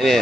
นี่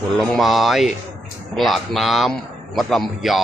ผลไม้ตลาดน้ำวัดลำพญา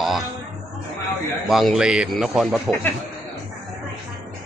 บางเลน นครปฐม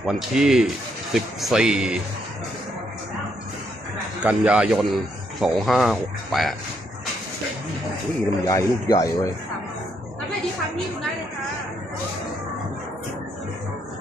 วันที่ 14 กันยายน 2568อุ้ยลำไยลูกใหญ่เว้ยรับไปดีครับพี่ดูได้เลยค่ะ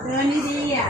เดินดีๆอะ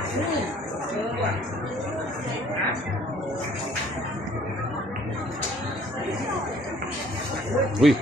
อุ้ย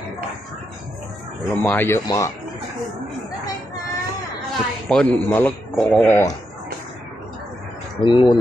ผลไม้เยอะมากอะไรเปิ้ลมะละกอองุ่น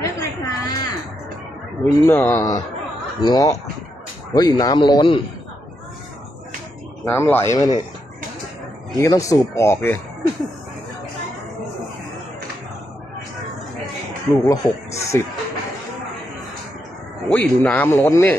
เรียกอะไรคะวินนาเงาะ เฮ้ย น้ำล้น น้ำไหลไหมเนี่ยนี่ก็ต้องสูบออกเลย ลูกละหกสิบโอ้ยดูน้ำล้นเนี่ย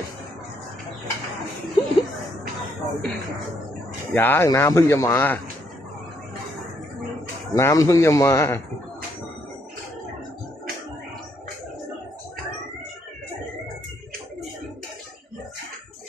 ยาน้ำเพิ่งจะมา น้ำเพิ่งจะมา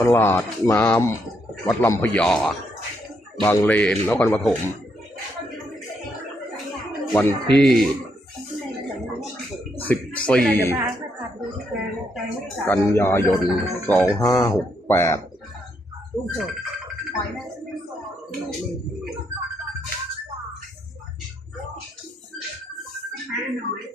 ตลาดน้ำวัดลำพญาบางเลนนครปฐม วันที่ 14 กันยายน 2568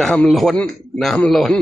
น้ำล้น น้ำล้น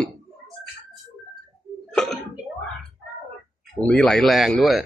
ตรงนี้ไหลแรงด้วย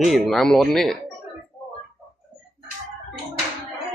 นี่น้ำล้นนี่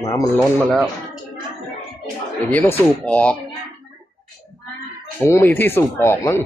น้ำมันล้นมาแล้ว อย่างนี้ต้องสูบออกคงมีที่สูบออกมั้ง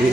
นี่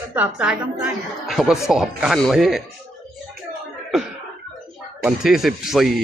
กระสอบทรายต้องกั้นเอากระสอบกั้นไว้นี่วันที่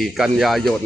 14กันยายน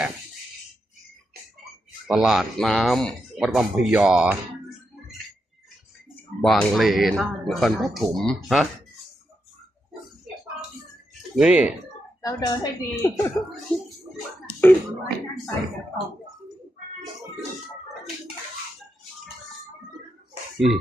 2568ตลาดน้ำวัดลำพญา บางเลนนครปฐมฮะนี่เราเดินให้ดีอืม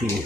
อืม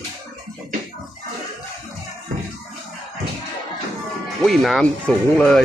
อุ้ยน้ำสูงเลย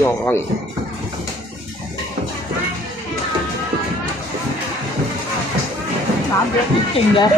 ย่องน้ำเยอะจริงๆเลย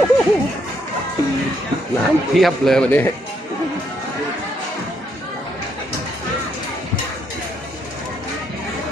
น้ำเพียบเลยวันนี้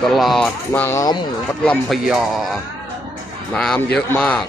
ตลาดน้ำวัดลำพญาน้ำเยอะมาก